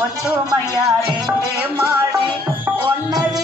ஒற்றுமையாரே மாடி ஒன்னடி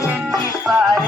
चिंता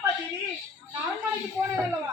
என்னப்பா திதி அரண்மனைக்கு போனது அல்லவா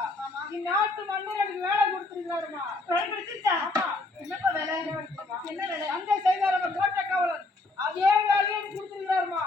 இந்நாட்டு மன்னர் எனக்கு வேலை கொடுத்துருக்காருமா வேலை என்னப்பா வேலை? என்ன வேலை? அங்கே செய்தார் அவர் கோட்டை காவலன். அதே வேலையை எனக்கு கொடுத்துருக்காருமா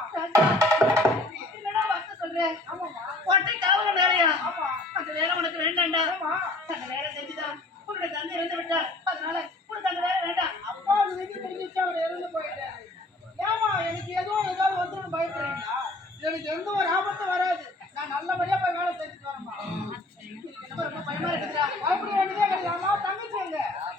என்னடா வார்த்தை சொல்றேன் ஆமாம்மா. கோட்டை காவலன் வேலையா? அந்த வேலை உனக்கு வேண்டாண்டா? ஆமா. அந்த வேலை செஞ்சுதான். உன்னோட தந்தை இறந்து விட்டார் அதனால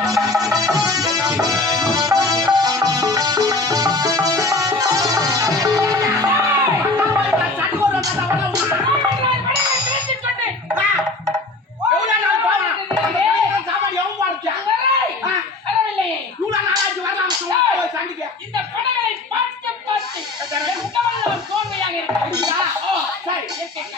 Ah!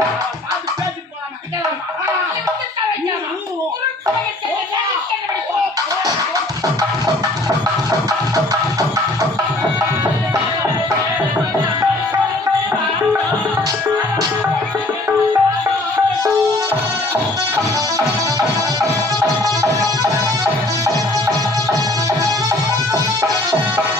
பார்த்து பேசி போலாம்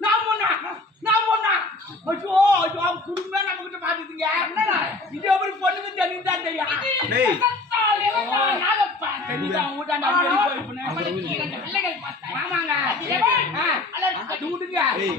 நான் போனா நான் போனா. ஐயோ ஐயோ நம்ம கிட்ட பாத்துட்டீங்க இது எப்படி பொண்ணுக்கு தெரியுதான் தெரியா டேய் தெரியுதான்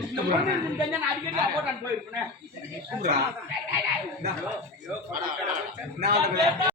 இந்த பொண்ணு அடிக்கடி போட்டான் போயிருப்பேன்